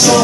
so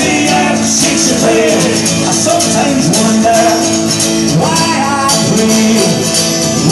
the earth to clear. I sometimes wonder why I breathe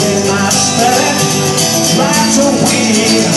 when my spirit to weave.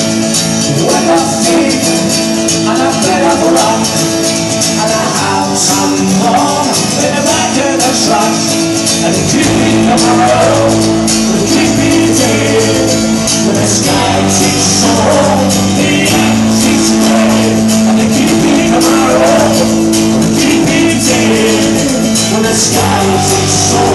When I think on a bed of rock and I have some more in the back of the truck and it keep me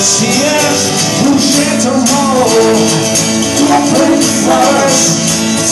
tears, who share tomorrow, to open flowers,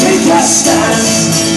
take a stand.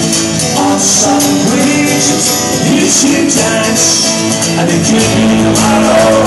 On some bridges, you should dance, and it could be tomorrow,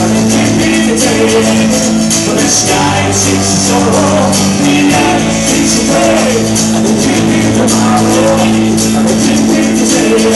and it could be the day, but the sky seems so low, the earth seems so gray, and it could be tomorrow, and it could be the day,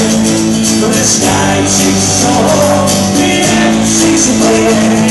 but the sky seems so low, the earth seems so gray.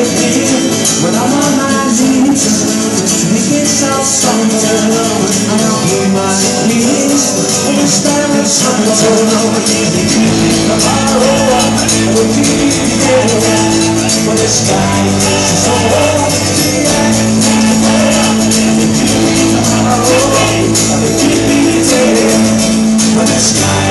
When I'm on my knees Making sound stronger I don't need my knees Instead of stronger The power of the people But it's like